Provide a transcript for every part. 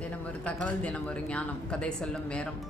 தினம் ஒரு தகவல் தினம் ஒரு ஞானம். கதை சொல்லும் நேரம்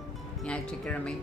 ஞாயிற்றுக்கிழமை.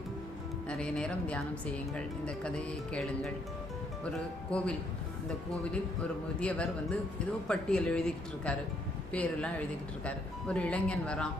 நிறைய நேரம் தியானம் செய்யுங்கள். இந்த கதையை கேளுங்கள். ஒரு கோவில் அந்த கோவிலில் ஒரு முதியவர் வந்து ஏதோ பட்டியல் எழுதிக்கிட்டு இருக்காரு. பேரெல்லாம் எழுதிக்கிட்டு இருக்காரு. ஒரு இளைஞன் வரான்.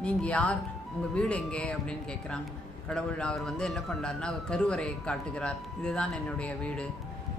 நீங்கள் யார்? உங்கள் வீடு எங்கே? அப்படின்னு கேட்குறாங்க கடவுள் அவர் வந்து என்ன பண்ணார்னா அவர் கருவறையை காட்டுகிறார். இதுதான் என்னுடைய வீடு.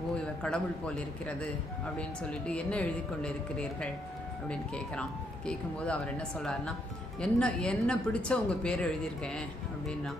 ஓ இவர் கடவுள் போல் இருக்கிறது அப்படின்னு சொல்லிட்டு என்ன எழுதி கொண்டு இருக்கிறீர்கள் அப்படின்னு கேட்குறான். கேட்கும்போது அவர் என்ன சொல்கிறாருன்னா என்ன என்ன பிடிச்ச உங்கள் பேர் எழுதியிருக்கேன் அப்படின்னா.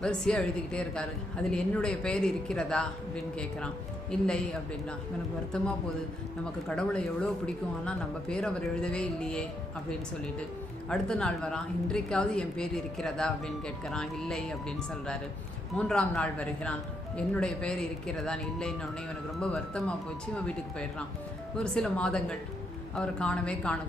வரிசையாக எழுதிக்கிட்டே இருக்காரு. அதில் என்னுடைய பெயர் இருக்கிறதா? அப்படின்னு கேட்குறான். இல்லை அப்படின்னா. எனக்கு வருத்தமாக போகுது. நமக்கு கடவுளை எவ்வளோ பிடிக்கும். ஆனால் நம்ம பேர் அவர் எழுதவே இல்லையே அப்படின்னு சொல்லிட்டு. அடுத்த நாள் வரான். இன்றைக்காவது என் பேர் இருக்கிறதா? அப்படின்னு கேட்குறான். இல்லை அப்படின்னு சொல்கிறாரு மூன்றாம் நாள் வருகிறான். என்னுடைய பெயர் இருக்கிறதான்னு இல்லைன்னொடனே இவனுக்கு ரொம்ப வருத்தமாக போச்சு. இவன் வீட்டுக்கு போயிடுறான். ஒரு சில மாதங்கள். அவர் காணவே காணும்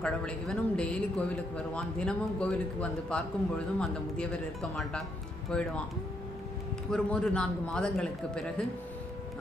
கடவுளை. இவனும் டெய்லி கோவிலுக்கு வருவான். தினமும் கோவிலுக்கு வந்து பார்க்கும் பொழுதும் அந்த முதியவர் இருக்க மாட்டார். போயிடுவான். ஒரு மூன்று நான்கு மாதங்களுக்கு பிறகு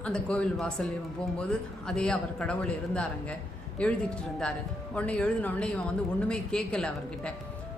அந்த கோவில் வாசல் இவன் போகும்போது அதே அவர் கடவுள் இருந்தாருங்க. எழுதிக்கிட்டு இருந்தார். உடனே எழுதினோடனே இவன் வந்து ஒன்றுமே கேட்கல அவர்கிட்ட.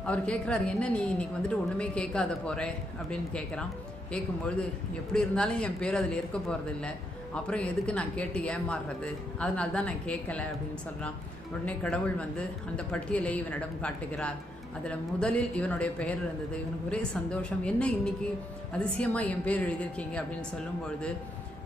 அவர் கேட்குறாரு என்ன நீ இன்னைக்கு வந்துட்டு ஒன்றுமே கேட்காத போகிற அப்படின்னு கேட்குறான். கேட்கும்பொழுது எப்படி இருந்தாலும் என் பேர் அதில் இருக்க போகிறதில்ல அப்புறம் எதுக்கு நான் கேட்டு ஏமாறுறது? அதனால தான் நான் கேட்கல அப்படின்னு சொல்கிறான் உடனே கடவுள் வந்து அந்த பட்டியலை இவனிடம் காட்டுகிறார். அதில் முதலில் இவனுடைய பெயர் இருந்தது. இவனுக்கு ஒரே சந்தோஷம் என்ன இன்னைக்கு அதிசயமாக என் பேர் எழுதியிருக்கீங்க? அப்படின்னு சொல்லும்பொழுது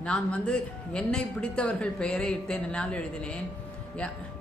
நான் வந்து என்னை பிடித்தவர்கள் பெயரை இத்தனை எழுதினேன்.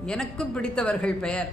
எனக்கு பிடித்தவர்கள் பெயர்.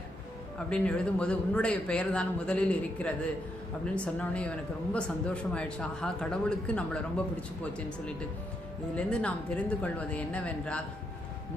அப்படின்னு எழுதும்போது உன்னுடைய பெயர் தான் முதலில் இருக்கிறது. அப்படின்னு சொன்னோடனே இவனுக்கு ரொம்ப சந்தோஷமாயிடுச்சு. ஆஹா கடவுளுக்கு நம்மளை ரொம்ப பிடிச்சி போச்சுன்னு சொல்லிட்டு. இதிலிருந்து நாம் தெரிந்து கொள்வது என்னவென்றால்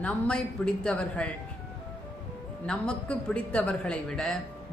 நம்மை பிடித்தவர்கள் நமக்கு பிடித்தவர்களை விட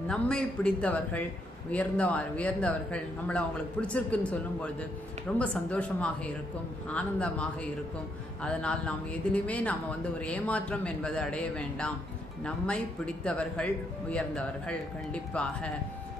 நம்மை பிடித்தவர்கள் உயர்ந்த உயர்ந்தவர்கள் நம்மளை அவங்களுக்கு பிடிச்சிருக்குன்னு சொல்லும்பொழுது ரொம்ப சந்தோஷமாக இருக்கும் ஆனந்தமாக இருக்கும். அதனால் நாம் எதிலுமே நாம் வந்து ஒரு ஏமாற்றம் என்பது அடைய வேண்டாம். நம்மை பிடித்தவர்கள் உயர்ந்தவர்கள் கண்டிப்பாக.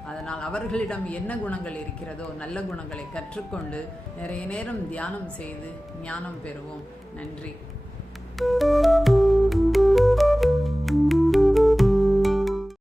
அதனால் அவர்களிடம் என்ன குணங்கள் இருக்கிறதோ நல்ல குணங்களை கற்றுக்கொண்டு நிறைய நேரம் தியானம் செய்து ஞானம் பெறுவோம். நன்றி.